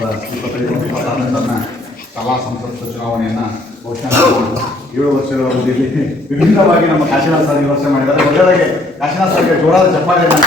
ಸಾವಿರದ ಇಪ್ಪತ್ತೈದು ತನ್ನ ಕಲಾ ಸಂಸತ್ ಚುನಾವಣೆಯನ್ನು ಘೋಷಣೆ ಏಳು ವರ್ಷಗಳ ಅವಧಿಯಲ್ಲಿ ವಿಭಿನ್ನವಾಗಿ ನಮ್ಮ ಕಾಶಿನಾಥ್ ಸರ್ ಈ ವರ್ಷ ಮಾಡಿದ್ದಾರೆ. ಮೊದಲಾಗಿ ಕಾಶಿನಾಥ್ ಸರ್ಗೆ ಜೋರಾದ ಚಪ್ಪಾಳೆಯನ್ನು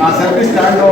ಆ ಸರ್ವಿಸ್ ಸ್ಟ್ಯಾಂಡು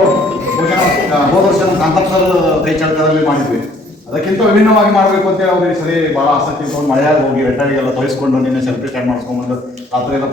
ಆ, ಹೋದ ವರ್ಷ ನಮ್ಮ ಕಾಂತಪ್ಪ ಸರ್ ಕೈ ಚಳಕದಲ್ಲಿ ಮಾಡಿದ್ವಿ. ಅದಕ್ಕಿಂತ ವಿಭಿನ್ನವಾಗಿ ಮಾಡಬೇಕು ಅಂತೇಳಿ ಅವ್ರಿಗೆ ಸರಿ ಭಾಳ ಆಸಕ್ತಿ ಇಟ್ಕೊಂಡು ಮಳೆಯಾಗ ಹೋಗಿ ರೆಟ್ಟಾಗಿಗೆಲ್ಲ ತೋರಿಸ್ಕೊಂಡು ನಿನ್ನೆ ಸೆಲ್ಫಿ ಸ್ಟ್ಯಾಂಡ್ ಮಾಡಿಸ್ಕೊಂಡ್ಬಂದು ಆ ಥರ ಎಲ್ಲ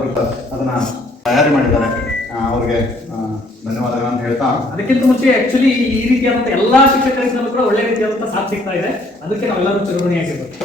ಅದನ್ನ ತಯಾರಿ ಮಾಡಿದ್ದಾರೆ. ಅವ್ರಿಗೆ ಧನ್ಯವಾದಗಳನ್ನು ಹೇಳ್ತಾ. ಅದಕ್ಕಿಂತ ಮುಂಚೆ ಆಕ್ಚುಲಿ ಈ ರೀತಿಯಾದಂತಹ ಎಲ್ಲಾ ಶಿಕ್ಷಕರಿಂದಲೂ ಕೂಡ ಒಳ್ಳೆ ರೀತಿಯಾದಂಥ ಸಾಥ್ ಸಿಗ್ತಾ ಇದೆ. ಅದಕ್ಕೆ ನಾವೆಲ್ಲರೂ ಚಿರಋಣಿಯಾಗಿರ್ಬೇಕು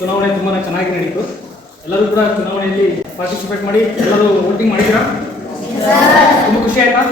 ಚುನಾವಣೆ ತುಂಬಾ ಚೆನ್ನಾಗಿ ನಡೀತು. ಎಲ್ಲರೂ ಕೂಡ ಚುನಾವಣೆಯಲ್ಲಿ ಪಾರ್ಟಿಸಿಪೇಟ್ ಮಾಡಿ, ಎಲ್ಲರೂ ವೋಟಿಂಗ್ ಮಾಡಿದ್ದೀರಾ? ತುಂಬಾ ಖುಷಿ ಆಯ್ತಾ?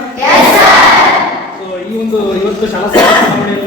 ಸೊ ಈ ಒಂದು ಇವತ್ತು ಶಾಲಾ ಚುನಾವಣೆಯಲ್ಲಿ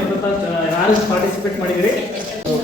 ಯಾರು ಪಾರ್ಟಿಸಿಪೇಟ್ ಮಾಡಿದಿರಿ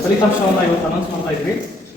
ಫಲಿತಾಂಶವನ್ನ ಇವತ್ತು ಅನೌನ್ಸ್ ಮಾಡ್ತಾ ಇದ್ವಿ.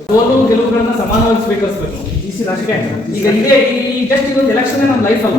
ಸೋಲು ಗೆಲುವುಗಳನ್ನ ಸಮಾನವಾಗಿ ಸ್ವೀಕರಿಸಬೇಕು. ಈ ಸಿ ರಾಜಕೀಯ ಈಗ ಇದೇ, ಈ ಜಸ್ಟ್ ಇದೊಂದು ಎಲೆಕ್ಷನ್ ನಮ್ಮ ಲೈಫ್ ಅಲ್ಲ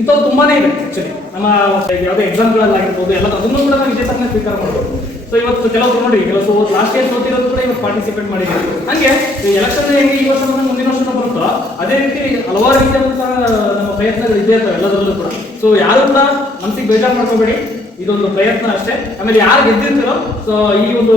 ಇಂಥವು ತುಂಬಾನೇ ಇದೆ ಆಕ್ಚುಲಿ ನಮ್ಮ, ಯಾವುದೇ ಎಕ್ಸಾಮ್ಗಳಲ್ಲಾಗಿರ್ಬೋದು ಎಲ್ಲ ಅದನ್ನು ಕೂಡ ನಾವು ಇದೇ ತರನೇ ಸ್ವೀಕಾರ ಮಾಡ್ಬೋದು. ಸೊ ಇವತ್ತು ಕೆಲವರು ನೋಡಿ ಕೆಲವು ಲಾಸ್ಟ್ ಇಯರ್ ಸೋತಿರೋದು ಕೂಡ ಇವತ್ತು ಪಾರ್ಟಿಸಿಪೇಟ್ ಮಾಡಿದ್ದೀವಿ ಹಂಗೆ ಎಲೆಕ್ಷನ್ ಹೆಂಗೆ ಈ ವರ್ಷ ಮುಂದಿನ ವರ್ಷ ಬರುತ್ತೋ, ಅದೇ ರೀತಿ ಹಲವಾರು ರೀತಿಯಾದಂತಹ ನಮ್ಮ ಪ್ರಯತ್ನಗಳು ಇದೇ ಇರ್ತವೆ ಎಲ್ಲದರಲ್ಲೂ ಕೂಡ. ಸೊ ಯಾರು ಕೂಡ ಮನಸ್ಸಿಗೆ ಬೇಜಾರು ಮಾಡ್ಕೋಬೇಡಿ. ಇದೊಂದು ಪ್ರಯತ್ನ ಅಷ್ಟೇ. ಆಮೇಲೆ ಯಾರು ಗೆದ್ದಿರ್ತೀರೋ ಸೊ ಈ ಒಂದು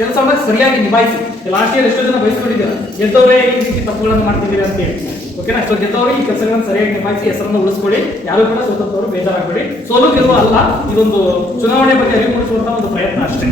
ಕೆಲಸವನ್ನ ಸರಿಯಾಗಿ ನಿಭಾಯಿಸಿ. ಲಾಸ್ಟ್ ಇಯರ್ ಎಷ್ಟೋ ಜನ ಬಯಸ್ಕೊಂಡಿದ್ದೀರಾ ಗೆದ್ದವರೇ ಈ ರೀತಿ ತಪ್ಪುಗಳನ್ನು ಮಾಡ್ತಿದ್ದೀರಾ ಅಂತ ಹೇಳಿ. ಓಕೆನಾ ಸೊ ಗೆದ್ದವರು ಈ ಕೆಲಸಗಳನ್ನು ಸರಿಯಾಗಿ ನಿಭಾಯಿಸಿ, ಹೆಸರನ್ನು ಉಳಿಸ್ಕೊಳ್ಳಿ. ಯಾರು ಕೂಡ ಸ್ವತಂತ್ರವರು ಬೇಜಾರಾಗಬೇಡಿ. ಸೋಲು ಗೆಲುವು ಅಲ್ಲ, ಇದೊಂದು ಚುನಾವಣೆ ಬಗ್ಗೆ ಅರಿವು ಮೂಡಿಸುವಂತಹ ಒಂದು ಪ್ರಯತ್ನ ಅಷ್ಟೇ.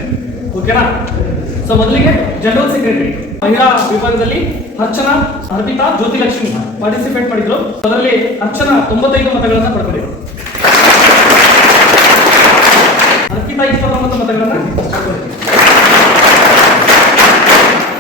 ಓಕೆನಾ ಸೊ ಮೊದಲಿಗೆ ಜನರಲ್ ಸೆಕ್ರೆಟರಿ ಮಹಿಳಾ ವಿಭಾಗದಲ್ಲಿ ಅರ್ಚನಾ, ಅರ್ಪಿತಾ, ಜ್ಯೋತಿಲಕ್ಷ್ಮಿ ಪಾರ್ಟಿಸಿಪೇಟ್ ಮಾಡಿದ್ರು. ಅದರಲ್ಲಿ ಅರ್ಚನಾ ತೊಂಬತ್ತೈದು ಮತಗಳನ್ನ ಪಡ್ಕೊಂಡಿದ್ರು. ಅರ್ಪಿತಾ ಇಪ್ಪತ್ತೊಂಬತ್ತು ಮತಗಳನ್ನ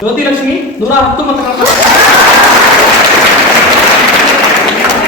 ಜ್ಯೋತಿಲಕ್ಷ್ಮಿ ನೂರ ಹತ್ತು ಮತಗಳನ್ನ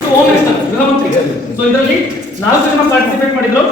ಹೋಮ್ ಮಿನಿಸ್ಟರ್ ಗೃಹ ಮಂತ್ರಿ ಸೊ ಇದರಲ್ಲಿ ನಾಲ್ಕು ಜನ ಪಾರ್ಟಿಸಿಪೇಟ್ ಮಾಡಿದ್ರು ಶ್ವೇತಾ ಎಚ್ ವೈ ಎಪ್ಪತ್ತೊಂದು ಮತಗಳನ್ನ ಪಡ್ಕೊಂಡಿದ್ದಾರೆ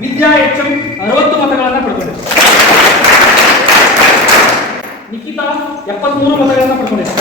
ವಿದ್ಯಾ ಎಚ್ ಎಂ ಅರವತ್ತು ಮತಗಳನ್ನು ಪಡ್ಕೊಂಡಿದೆ. ನಿಖಿತಾ ಎಪ್ಪತ್ಮೂರು ಮತಗಳನ್ನು ಪಡ್ಕೊಂಡಿದೆ.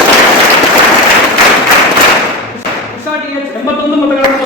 ಉಷಾ ಡಿ ಎಚ್ ಎಂಬತ್ತೊಂದು ಮತಗಳನ್ನು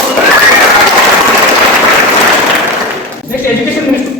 ನೆಕ್ಸ್ಟ್ ಎಜುಕೇಶನ್ ಮಿನಿಸ್ಟರ್.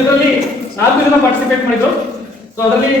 ಇದರಲ್ಲಿ ನಾಲ್ಕು ಜನ ಪಾರ್ಟಿಸಿಪೇಟ್ ಮಾಡಿದ್ರು. ಸೊ ಅದರಲ್ಲಿ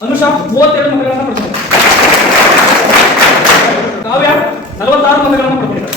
ಅನುಷಾ ಮೂವತ್ತೆರಡು ಮತಗಳನ್ನ ಪಡ್ಕೊಂಡಿದ್ದಾರೆ ಕಾವ್ಯ ನಲವತ್ತಾರು ಮತಗಳನ್ನ ಪಡ್ಕೊಂಡಿದ್ದಾರೆ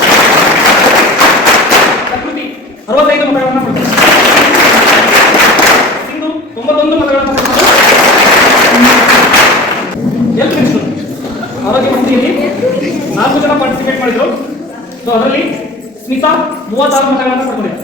ಪ್ರಕೃತಿ ಅರವತ್ತೈದು ಮತಗಳನ್ನು ಪಡೆದರು ಸಿಂಧು ತೊಂಬತ್ತೊಂದು ಮತಗಳನ್ನು ಹೆಲ್ತ್ ಮಿನಿಸ್ಟರ್ ಆರೋಗ್ಯ ಮಂತ್ರಿಯಲ್ಲಿ ನಾಲ್ಕು ಜನ ಪಾರ್ಟಿಸಿಪೇಟ್ ಮಾಡಿದ್ರು. ಸೊ ಅದರಲ್ಲಿ ಸ್ಮಿತಾ ಮೂವತ್ತಾರು ಮತಗಳನ್ನು ಪಡ್ಕೊಂಡಿದ್ದಾರೆ.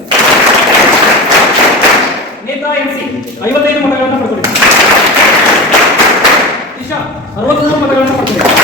ನೇತಾ ಎಂಸಿ ಐವತ್ತೈದು ಮತಗಳನ್ನು ಪಡ್ಕೊಂಡಿದ್ದಾರೆ. ಇಶಾ ಅರವತ್ಮೂರು ಮತಗಳನ್ನ ಪಡ್ಕೊಂಡಿದ್ದಾರೆ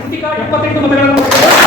ಕೃತಿಕಾ ಎಪ್ಪತ್ತೆಂಟು ಮತಗಳನ್ನ ಪಡ್ಕೊಂಡಿದ್ದಾರೆ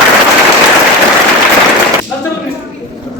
ಕಲ್ಚರಲ್ ಮಿನಿಸ್ಟರ್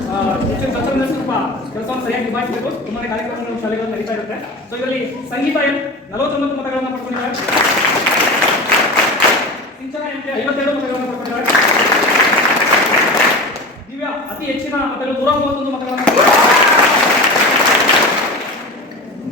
ಆ, ಹೆಚ್ಚಿನ ಕಲ್ಚರಲ್ ಮಿನಿಸ್ಟರ್ ಸ್ವಲ್ಪ ಕೆಲಸವನ್ನು ಸರಿಯಾಗಿ ನಿಭಾಯಿಸಬೇಕು ತುಂಬಾನೇ ಕಾರ್ಯಕ್ರಮಗಳು ಶಾಲೆಗಳು ನಡೀತಾ ಇರುತ್ತೆ ಸೊ ಇದರಲ್ಲಿ ಸಂಗೀತ ಎಂ ನಲವತ್ತೊಂಬತ್ತು ಮತಗಳನ್ನ ಪಡ್ಕೊಂಡಿದ್ದಾರೆ ಸಿಂಚನ ಎಂ ಐವತ್ತೆರಡು ಮತಗಳನ್ನ ಪಡ್ಕೊಂಡಿದ್ದಾರೆ ದಿವ್ಯಾ ಅತಿ ಹೆಚ್ಚಿನ ಮತಗಳು ನೂರ ಮೂವತ್ತೊಂದು ಮತಗಳನ್ನ ಪಡ್ಕೊಂಡಿದ್ದಾರೆ.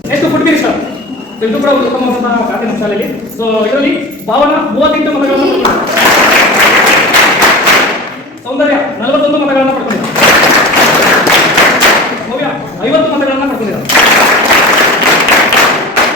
ನೆಕ್ಸ್ಟ್ ಫುಡ್ ಮಿನಿಸ್ಟರ್ ಇದು ಕೂಡ ಒಂದು ಉತ್ತಮವಾದಂತಹ ಖಾತೆ ನಮ್ಮ ಶಾಲೆಯಲ್ಲಿ ಸೊ ಇದರಲ್ಲಿ ಭಾವನಾ ಮೂವತ್ತೆಂಟು ಮತಗಳನ್ನು ಪಡ್ಕೊಂಡಿದ್ದಾರೆ ಸೌಂದರ್ಯ ನಲವತ್ತೊಂದು ಮತಗಳನ್ನು ಪಡ್ಕೊಂಡಿದ್ದಾರೆ ಭವ್ಯ ಐವತ್ತು ಮತಗಳನ್ನು ಪಡ್ಕೊಂಡಿದ್ದಾರೆ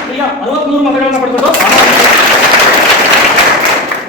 ಪ್ರಿಯಾ ಅರವತ್ಮೂರು ಮತಗಳನ್ನು ಪಡ್ಕೊಂಡು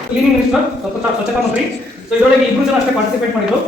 ಕ್ಲೀನಿಂಗ್ ಮಿನಿಸ್ಟರ್ ಸ್ವಚ್ಛತಾ ಸ್ವಚ್ಛತಾ ಮಂತ್ರಿ ಸೊ ಇದರೊಳಗೆ ಇಬ್ರು ಜನ ಅಷ್ಟೇ ಪಾರ್ಟಿಸಿಪೇಟ್ ಮಾಡಿದ್ರು.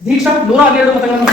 ದೀಕ್ಷಾ ನೂರ ಹನ್ನೆರಡು ಮತಗಳನ್ನು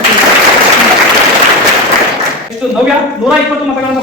ಎಷ್ಟು ನವ್ಯ, ನೂರ ಇಪ್ಪತ್ತು ಮತಗಳನ್ನು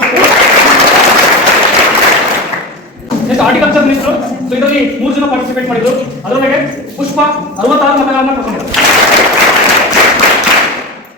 ನೆಕ್ಸ್ಟ್ ಹಾರ್ಟಿಕಲ್ಚರ್ ಮಿನಿಸ್ಟರ್ ಸೊ ಇದರಲ್ಲಿ ಮೂರು ಜನ ಪಾರ್ಟಿಸಿಪೇಟ್ ಮಾಡಿದ್ರು ಅದರೊಳಗೆ ಪುಷ್ಪ ಅರವತ್ತಾರು ಮತಗಳನ್ನ ಪಡ್ಕೊಂಡಿದ್ದಾರೆ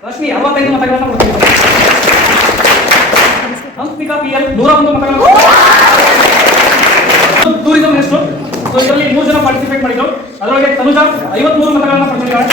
ರಶ್ಮಿ ಅರವತ್ತೈದು ಮತಗಳನ್ನ ಪಡ್ಕೊಂಡಿದ್ದಾರೆ ಹಂಸ್ಮಿಕಾ ಪಿ ಎಲ್ ನೂರ ಒಂದು ಮತಗಳನ್ನು ಟೂರಿಸಂ ಮಿನಿಸ್ಟರ್ ಸೊ ಇದರಲ್ಲಿ ಮೂರು ಜನ ಪಾರ್ಟಿಸಿಪೇಟ್ ಮಾಡಿದ್ರು ಅದರೊಳಗೆ ತನುಜಾ ಐವತ್ಮೂರು ಮತಗಳನ್ನ ಪಡ್ಕೊಂಡಿದ್ದಾರೆ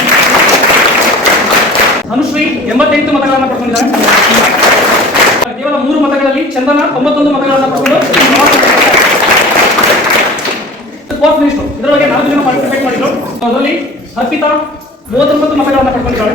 ಅನುಶ್ರೀ ಎಂಬತ್ತೆಂಟು ಮತಗಳನ್ನ ಪಡ್ಕೊಂಡಿದ್ದಾರೆ ಕೇವಲ ಮೂರು ಮತಗಳಲ್ಲಿ ಚಂದನ ತೊಂಬತ್ತೊಂದು ಮತಗಳನ್ನು ಪಡ್ಕೊಂಡು ಸ್ಪೋರ್ಟ್ಸ್ ಮಿನಿಸ್ಟರ್ ಇದರೊಳಗೆ ನಾಲ್ಕು ಜನ ಪಾರ್ಟಿಸಿಪೇಟ್ ಮಾಡಿದ್ರು. ಅದರಲ್ಲಿ ಅರ್ಪಿತಾ ಮೂವತ್ತೊಂಬತ್ತು ಮತಗಳನ್ನು ಪಡ್ಕೊಂಡಿದ್ದಾಳೆ.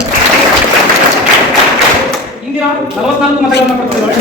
ಇಂದಿರಾ ನಲವತ್ನಾಲ್ಕು ಮತಗಳನ್ನು ಪಡ್ಕೊಂಡಿದ್ದಾಳೆ.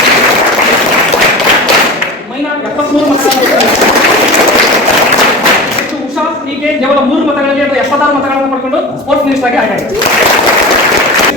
ಮೈನಾ ಎಪ್ಪತ್ಮೂರು ಮತಗಳನ್ನು ಕೇವಲ ಮೂರು ಮತಗಳಲ್ಲಿ ಅಥವಾ ಎಪ್ಪತ್ತಾರು ಮತಗಳನ್ನು ಪಡ್ಕೊಂಡು ಸ್ಪೋರ್ಟ್ಸ್ ಮಿನಿಸ್ಟರ್ ಆಗಿ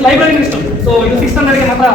ಲೈಬ್ರರಿ ಮಿನಿಸ್ಟರ್ ಸೊ ಇದು ಸಿಕ್ಸ್ ಹಂಡ್ರೆಡ್ಗೆ ಮಾತ್ರ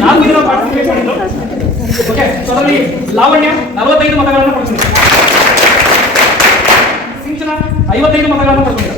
ನಾಲ್ಕು ಜನ ಪಾರ್ಟಿಸಿಪೇಟ್ ಮಾಡಿದ್ರು ಓಕೆ ಸೊ ಅದರಲ್ಲಿ ಲಾವಣ್ಯ ನಲವತ್ತೈದು ಮತಗಳನ್ನು ಪಡ್ಕೊಂಡಿದ್ದಾರೆ ಸಿಂಚನ ಐವತ್ತೈದು ಮತಗಳನ್ನು ಪಡ್ಕೊಂಡಿದ್ದಾರೆ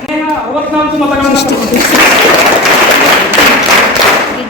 ಸ್ನೇಹ ಅರವತ್ನಾಲ್ಕು ಮತಗಳನ್ನು ಪಡ್ಕೊಂಡಿದ್ದಾರೆ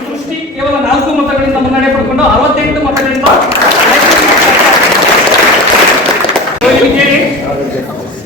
ಸೃಷ್ಟಿ ಕೇವಲ ನಾಲ್ಕು ಮತಗಳಿಂದ ಮುನ್ನಡೆ ಪಡ್ಕೊಂಡು ಅರವತ್ತೆಂಟು ಮತಗಳಿಂದ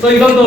ಸೊ ಇದೊಂದು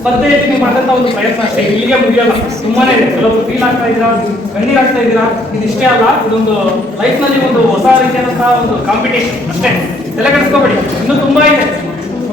ಸ್ಪರ್ಧೆಯಲ್ಲಿ ಮಾಡಿದಂತ ಒಂದು ಪ್ರಯತ್ನ ಅಷ್ಟೇ. ಇಲ್ಲಿಗೆ ಮುಗಿಯಲ್ಲ. ತುಂಬಾನೇ ಇದೆ ಕೆಲವರು ಫೀಲ್ ಆಗ್ತಾ ಇದ್ದೀರಾ? ಕಣ್ಣೀರ್ ಆಗ್ತಾ ಇದ್ದೀರಾ? ಇದಿಷ್ಟೇ ಅಲ್ಲ, ಇದೊಂದು ಲೈಫ್ನಲ್ಲಿ ಒಂದು ಹೊಸ ರೀತಿಯಾದಂತಹ ಒಂದು ಕಾಂಪಿಟೇಷನ್ ಅಷ್ಟೇ. ತಲೆ ಕೆಡಿಸ್ಕೋಬೇಡಿ. ಇನ್ನೂ ತುಂಬಾ ಇದೆ.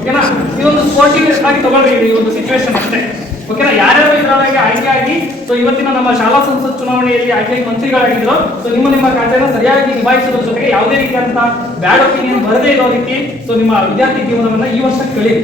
ಓಕೆನಾ? ಇದೊಂದು ಸ್ಪೋರ್ಟಿಂಗ್ ಆಗಿ ತಗೊಳ್ರಿ ಈ ಒಂದು ಸಿಚುವೇಶನ್ ಅಷ್ಟೇ. ಓಕೆನಾ? ಯಾರ್ಯಾರು ಇದರೊಳಗೆ ಆಯ್ಕೆ ಆಗಿ ಸೊ ಇವತ್ತಿನ ನಮ್ಮ ಶಾಲಾ ಸಂಸತ್ ಚುನಾವಣೆಯಲ್ಲಿ ಆಯ್ಕೆ ಮಂತ್ರಿಗಳಾಗಿದ್ರು. ಸೊ ನಿಮ್ಮ ನಿಮ್ಮ ಖಾತೆಯನ್ನು ಸರಿಯಾಗಿ ನಿಭಾಯಿಸೋದ್ರ ಜೊತೆಗೆ ಯಾವುದೇ ರೀತಿಯಾದಂತಹ ಬ್ಯಾಡ್ ಒಪಿನಿಯನ್ ಬರದೇ ಇರೋ ರೀತಿ ಸೊ ನಿಮ್ಮ ವಿದ್ಯಾರ್ಥಿ ಜೀವನವನ್ನ ಈ ವರ್ಷ ಕಳೀರಿ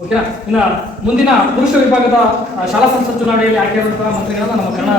ಓಕೆನಾ? ಇನ್ನ ಮುಂದಿನ ಪುರುಷ ವಿಭಾಗದ ಶಾಲಾ ಸಂಸತ್ ಚುನಾವಣೆಯಲ್ಲಿ ಆಯ್ಕೆಯಾದಂತಹ ಮಂತ್ರಿಗಳನ್ನ ನಮ್ಮ ಕನ್ನಡ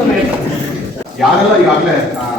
ಮನವಿ ಯಾರೆಲ್ಲ ಈಗಾಗಲೇ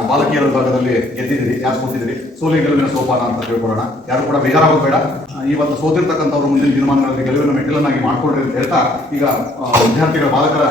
ಬಾಲಕಿಯರ ವಿಭಾಗದಲ್ಲಿ ಗೆದ್ದಿದ್ದೀರಿ ಯಾರು ಸೋತಿದ್ದೀರಿ? ಸೋಲಿ ಗೆಲುವಿನ ಸೋಪಾನ ಅಂತ ತಿಳ್ಕೊಳ್ಳೋಣ. ಯಾರು ಕೂಡ ಬೇಜಾರಾಗೋ ಬೇಡ. ಆ, ಈ ಒಂದು ಸೋತಿರ್ತಕ್ಕಂಥವ್ರು ಮುಂದಿನ ದಿನಮಾನಗಳಲ್ಲಿ ಗೆಲುವಿನ ಮೆಟ್ಟಿಲನ್ನಾಗಿ ಮಾಡ್ಕೊಳ್ರಿ ಅಂತ ಹೇಳ್ತಾ ಈಗ ವಿದ್ಯಾರ್ಥಿಗಳ ಬಾಲಕರ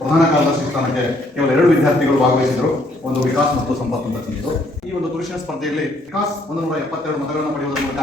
ಪ್ರಧಾನ ಕಾರ್ಯದರ್ಶಿ ಸ್ಥಾನಕ್ಕೆ ಕೇವಲ ಎರಡು ವಿದ್ಯಾರ್ಥಿಗಳು ಭಾಗವಹಿಸಿದ್ರು. ಒಂದು ವಿಕಾಸ್ ಮತ್ತು ಸಂಪತ್ ಅಂತ ತಂದಿದ್ದು ಈ ಒಂದು ಪುರುಷನ ಸ್ಪರ್ಧೆಯಲ್ಲಿ ವಿಕಾಸ್ ಒಂದು ನೂರ ಎಪ್ಪತ್ತೆರಡು ಮತಗಳನ್ನು ಪಡೆಯುವುದರ ಮೂಲಕ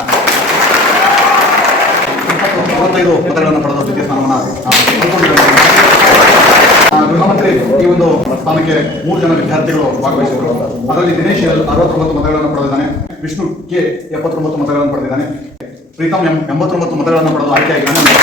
ಅರವತ್ತೈದು ಮತಗಳನ್ನು ಪಡೆದ ದ್ವಿತೀಯ ಸ್ಥಾನವನ್ನು ಈ ಒಂದು ಸ್ಥಾನಕ್ಕೆ ಮೂರು ಜನ ವಿದ್ಯಾರ್ಥಿಗಳು ಭಾಗವಹಿಸಿದರು. ಅದರಲ್ಲಿ ದಿನೇಶ್ ಎಲ್ ಅರವತ್ತೊಂಬತ್ತು ಮತಗಳನ್ನು ಪಡೆದಿದ್ದಾನೆ. ವಿಷ್ಣು ಕೆ ಎಪ್ಪತ್ತೊಂಬತ್ತು ಮತಗಳನ್ನು ಪಡೆದಿದ್ದಾನೆ. ಪ್ರೀತಮ್ ಎಂ ಎಂಬತ್ತೊಂಬತ್ತು ಮತಗಳನ್ನು ಪಡೆದು ಆಯ್ಕೆಯಾಗಿದ್ದಾನೆ.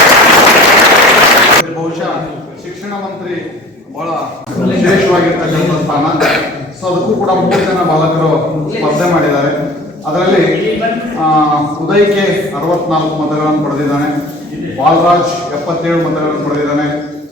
ಬಹುಶಃ ಶಿಕ್ಷಣ ಮಂತ್ರಿ ಬಹಳ ವಿಶೇಷವಾಗಿರ್ತಕ್ಕಂಥ ಸ್ಥಾನ. ಸೊ ಅದಕ್ಕೂ ಕೂಡ ಮೂರು ಜನ ಬಾಲಕರು ಸ್ಪರ್ಧೆ ಮಾಡಿದ್ದಾರೆ. ಅದರಲ್ಲಿ ಉದಯ್ಕೆ ಅರವತ್ನಾಲ್ಕು ಮತಗಳನ್ನು ಪಡೆದಿದ್ದಾನೆ. ಬಾಲರಾಜ್ ಎಪ್ಪತ್ತೇಳು ಮತಗಳನ್ನು ಪಡೆದಿದ್ದಾನೆ.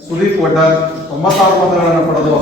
ಸುದೀಪ್ ವಡ್ಡರ್ ತೊಂಬತ್ತಾರು ಮತಗಳನ್ನು ಪಡೆದು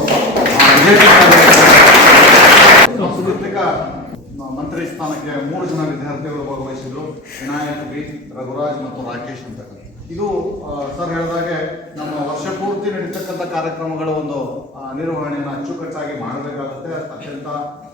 ಮಂತ್ರಿ ಸ್ಥಾನಕ್ಕೆ ಮೂರು ಜನ ವಿದ್ಯಾರ್ಥಿಗಳು ಭಾಗವಹಿಸಿದ್ರು. ವಿನಾಯಕ್ ಬಿ, ರಘುರಾಜ್ ಮತ್ತು ರಾಕೇಶ್ ಅಂತ. ಇದು ಸರ್ ಹೇಳಿದಾಗೆ ನಮ್ಮ ವರ್ಷ ಪೂರ್ತಿ ನಡೀತಕ್ಕಂಥ ಕಾರ್ಯಕ್ರಮಗಳ ಒಂದು ನಿರ್ವಹಣೆಯನ್ನು ಅಚ್ಚುಕಟ್ಟಾಗಿ ಮಾಡಬೇಕಾಗುತ್ತೆ. ಅತ್ಯಂತ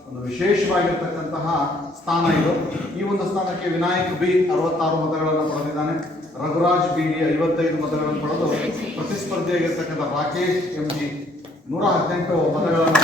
ಒಂದು ವಿಶೇಷವಾಗಿರ್ತಕ್ಕಂತಹ ಸ್ಥಾನ ಇದು. ಈ ಒಂದು ಸ್ಥಾನಕ್ಕೆ ವಿನಾಯಕ್ ಬಿ ಅರವತ್ತಾರು ಮತಗಳನ್ನು ಪಡೆದಿದ್ದಾನೆ. ರಘುರಾಜ್ ಬಿ ಐವತ್ತೈದು ಮತಗಳನ್ನು ಪಡೆದು ಪ್ರತಿಸ್ಪರ್ಧಿಯಾಗಿರ್ತಕ್ಕಂಥ ರಾಕೇಶ್ ಎಂ ಜಿ ನೂರ ಹದಿನೆಂಟು ಮತಗಳನ್ನು.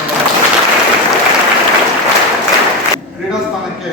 ಕ್ರೀಡಾ ಸ್ಥಾನಕ್ಕೆ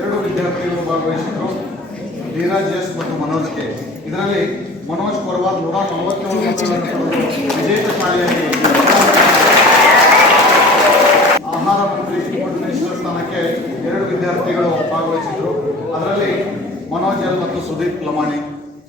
ಎರಡು ವಿದ್ಯಾರ್ಥಿಗಳು ಭಾಗವಹಿಸಿದ್ರು. ಧೀರಜ್ ಎಸ್ ಮತ್ತು ಮನೋಜ್ ಕೆ. ಇದರಲ್ಲಿ ಮನೋಜ್ ಕೊರವಾದ ನೂರ ನಲವತ್ತೇಳು ಮತಗಳನ್ನು ವಿಜೇತ ಶಾಲೆಯಲ್ಲಿ ಆಹಾರ ಮಂತ್ರಿ ಮಿನಿಸ್ಟರ್ ಸ್ಥಾನಕ್ಕೆ ಎರಡು ವಿದ್ಯಾರ್ಥಿಗಳು ಭಾಗವಹಿಸಿದರು. ಅದರಲ್ಲಿ ಮನೋಜ್ ಎಲ್ ಮತ್ತು ಸುದೀಪ್ ಲಮಾಣಿ.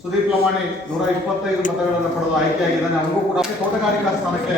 ಸುದೀಪ್ ಲಮಾಣಿ ನೂರ ಇಪ್ಪತ್ತೈದು ಮತಗಳನ್ನು ಪಡೆದು ಆಯ್ಕೆಯಾಗಿದ್ದಾನೆ. ಅವರಿಗೂ ಕೂಡ ತೋಟಗಾರಿಕಾ ಸ್ಥಾನಕ್ಕೆ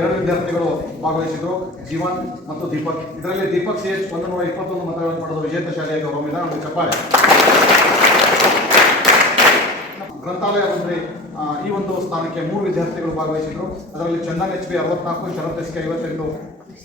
ಎರಡು ವಿದ್ಯಾರ್ಥಿಗಳು ಭಾಗವಹಿಸಿದರು. ಜೀವನ್ ಮತ್ತು ದೀಪಕ್. ಇದರಲ್ಲಿ ದೀಪಕ್ ಸಿ ಎಚ್ ಒಂದು ನೂರ ಇಪ್ಪತ್ತೊಂದು ಮತಗಳನ್ನು ಪಡೆದು ವಿಜೇತ ಶಾಲೆಯಲ್ಲಿ ಹೋಗಿದ್ದಾರೆ ಒಂದು ಚಪ್ಪಾಳೆ. ಗ್ರಂಥಾಲಯ ಮಂತ್ರಿ ಈ ಒಂದು ಸ್ಥಾನಕ್ಕೆ ಮೂರು ವಿದ್ಯಾರ್ಥಿಗಳು ಭಾಗವಹಿಸಿದ್ರು. ಅದರಲ್ಲಿ ಚಂದನ್ ಎಚ್ ಬಿ ಅರವತ್ನಾಲ್ಕು, ಶರತ್ ಎಸ್ ಕೆ ಐವತ್ತೆಂಟು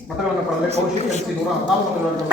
ಮತಗಳನ್ನು ಪಡೆದರೆ ಕೌಶಿಕ್ ಎಂ ಸಿ ನೂರ ಹದಿನಾಲ್ಕು ಮತಗಳನ್ನು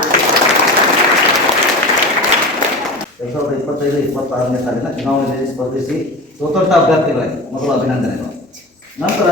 ಎರಡ್ ಸಾವಿರದ ಇಪ್ಪತ್ತೈದು, ಇಪ್ಪತ್ತಾರನೇ ಸಾಲಿನ ಚುನಾವಣೆಯಲ್ಲಿ ಸ್ಪರ್ಧಿಸಿ ಸ್ವತಂತ್ರ ಅಭ್ಯರ್ಥಿಗಳಾಗಿ ಮೊದಲ ಅಭಿನಂದನೆಗಳು. ನಂತರ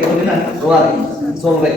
ಗೆಲುವಿನ ರೂವಾರಿ ಸೋಲ್ವೆ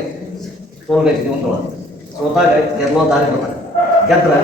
ಸೋಲ್ವೆ ಜೀವಂತವಾದ ಸೋತಾಗ ಗೆಲ್ಲೋ ದಾರಿ ಬರ್ತಾರೆ ಗೆದ್ರೆ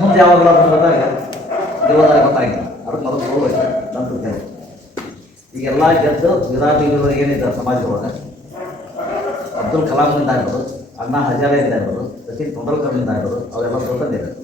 ಮುಂದೆ ಯಾವಾಗಲಾದ್ರೂ ಬಂದಾಗ ಗೆಲ್ಲೋ ದಾರಿ ಗೊತ್ತಾಗಿಲ್ಲ ಅದಕ್ಕೆ ಮೊದಲು ಹೋಗ್ಬೇಕು ನಂತರ ದೇವರು ಈಗೆಲ್ಲ ಗೆದ್ದು ವಿರಾಟಿಗಳು ಏನಿದ್ದಾರೆ ಸಮಾಜದೊಳಗೆ? ಅಬ್ದುಲ್ ಕಲಾಂನಿಂದ ಆಗ್ಬೋದು ಅಣ್ಣಾ ಹಜಾರೆಯಿಂದ ಇರ್ಬೋದು ಸಚಿನ್ ತೆಂಡೂಲ್ಕರ್ನಿಂದ ಆಗ್ಬೋದು ಅವೆಲ್ಲ ಸೋತಂದಿದ್ದಾರೆ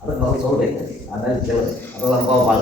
ಅದಕ್ಕೆ ಮೊದಲು ಸೋಲ್ಬೇಕು ಆಮೇಲೆ ದೇವರು ಅದರ ಅನುಭವ ಭಾಳ.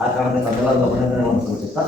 ಆ ಕಾರಣದಿಂದ ನಮ್ಮೆಲ್ಲರಿಗೂ ಒಂದು ಸಲ್ಲಿಸುತ್ತಾ,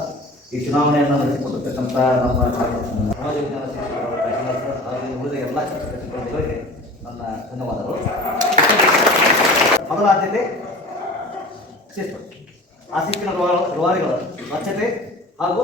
ಈ ಚುನಾವಣೆಯನ್ನು ನಡೆಸಿಕೊಟ್ಟಿರ್ತಕ್ಕಂಥ ನಮ್ಮ ಸಮಾಜ ವಿಜ್ಞಾನ ಉಳಿದ ಎಲ್ಲ ನನ್ನ ಧನ್ಯವಾದಗಳು. ಮೊದಲ ಆದ್ಯತೆ ಶಿಸ್ತು ಆ ರುವಾ- ರೂವಾರಿಗಳು ಸ್ವಚ್ಛತೆ ಹಾಗೂ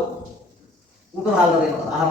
ಊಟದ ಹಾಲದಲ್ಲಿ ಆಹಾರ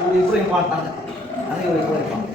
ಇವರು ಇಬ್ಬರು ಇಂಪಾರ್ಟೆಂಟ್ ನನಗೆ ನನಗೆ ಇವರು ಇಬ್ಬರು ಇಂಪಾರ್ಟೆಂಟ್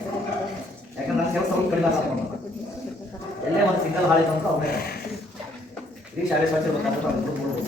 ಯಾಕಂದ್ರೆ ಕೆಲಸ ಕಡಿಮೆ ಮಾಡ್ಕೊಂಡು ಎಲ್ಲೇ ಒಂದು ಸಿಂಗಲ್ ಹಾಳಿ ಬಂತು, ಅವರೇ ಇಡೀ ಶಾಲೆ ಸ್ವಚ್ಛ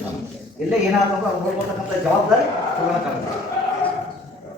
ನಾನು. ಎಲ್ಲೇ ಏನಾದ್ರು ಅವ್ರು ನೋಡ್ಕೊಳ್ತಕ್ಕಂಥ ಜವಾಬ್ದಾರಿ ತಗೊಳಕ್ಕಾಗಲ್ಲ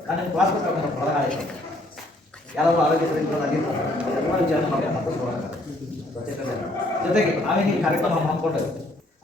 ನಾನು ನಿಮ್ಮ ಕ್ಲಾಸ್ ಕರ್ಕೊಂಡು ಹೊರ ಯಾರಾದರೂ ಆರೋಗ್ಯ ಸರಿ ಎಲ್ಲ ವಿಚಾರ ಮಾಡಿ ಮತ್ತೆ ಸ್ವಚ್ಛತೆ ಜೊತೆಗೆ ನಾವೇನು ಈ ಕಾರ್ಯಕ್ರಮ ಮಾಡ್ಕೊಂಡೇವೆ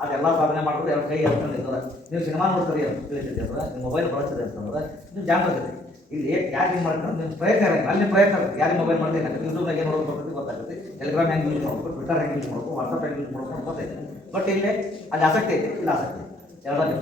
ಅದೆಲ್ಲ ಸಾಧನೆ ಮಾಡಿದ್ರೆ ಎರಡು ಕೈ ಹೇಳ್ಕೊಂಡು ಇರ್ತದೆ ನೀವು ಸಿನಿಮಾ ನೋಡ್ತೀರಿ ಅಂತ ತಿಳಿಸಿದ್ದೆ ಅಂದ್ರೆ, ನಿಮ್ಮ ಮೊಬೈಲ್ ಬಳಸಿದೆ ಅಂತಂದ್ರೆ ನೀವು ಜಾಗ್ರತೆ ಇಲ್ಲಿ ಯಾಕೆ ಏನು ಮಾಡ್ತಾರೆ ನಿಮ್ಮ ಪ್ರಯತ್ನ ಅಲ್ಲಿ ಪ್ರಯತ್ನ ಇರುತ್ತೆ ಯಾರಿಗೆ ಮೊಬೈಲ್ ಮಾಡ್ತೀನಿ ಯೂಟ್ಯೂಬ್ನಾಗ ಏನು ನೋಡೋದು ಬರ್ತದೆ ಗೊತ್ತಾಗುತ್ತೆ ಟೆಲಿಗ್ರಾಮ್ ಹೆಂಗೆ ಯೂಸ್ ಮಾಡ್ಬೇಕು ಟ್ವಿಟರ್ ಹೆಂಗೆ ಯೂಸ್ ಮಾಡ್ಬೇಕು ವಾಟ್ಸಪ್ ಹೆಂಗೆ ಯೂಸ್ ಮಾಡ್ಬೇಕು ಅಂತ ಗೊತ್ತೈತೆ ಬಟ್ ಇಲ್ಲಿ ಅಲ್ಲಿ ಆಸಕ್ತಿ ಐತೆ ಇಲ್ಲ ಆಸಕ್ತಿ ಎರಡಲ್ಲಿ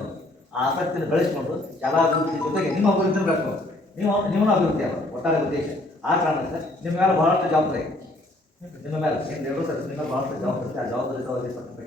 ಆ ಆಸಕ್ತಿನ ಬೆಳೆಸ್ಕೊಂಡು ಎಲ್ಲ ಅಭಿವೃದ್ಧಿ ಜೊತೆಗೆ ನಿಮ್ಮ ಅಭಿವೃದ್ಧಿನ ಬೆಳೆಸ್ಕೊಂಡು, ನೀವು ನಿಮ್ಮ ಅಭಿವೃದ್ಧಿ ಅಲ್ಲ, ಒಟ್ಟಾರೆ ಉದ್ದೇಶ. ಆ ಕಾರಣದಿಂದ ನಿಮ್ಮ ಮೇಲೆ ಬಹಳಷ್ಟು ಜವಾಬ್ದಾರಿ.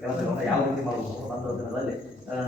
ಕೆಲಸಗಳನ್ನ ಯಾವ ರೀತಿ ಮಾಡಬೇಕು ಅಂತ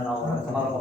ನಾವು ಸಮಾರಂಭ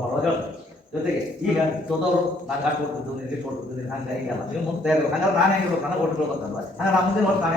ಜೊತೆಗೆ, ಈಗ ದೊಡ್ಡವರು ನಾನು ಕಾಟ್ ಕೊಡ್ತಿದ್ದು ನಿಮಗೆ ಕೊಡ್ತಿದ್ದು ಹಂಗೆ ಹೀಗಲ್ಲ ನೀವು ಮುಂದೆ ಹಂಗಾದ್ರೆ ನಾನು ಹೆಂಗಿರ್ಬೇಕು? ನನಗೆ ಕೊಟ್ಟು ಹಂಗಾರೆ ನಾನು ಮುಂದೆ ಒಟ್ಟು ನಾನು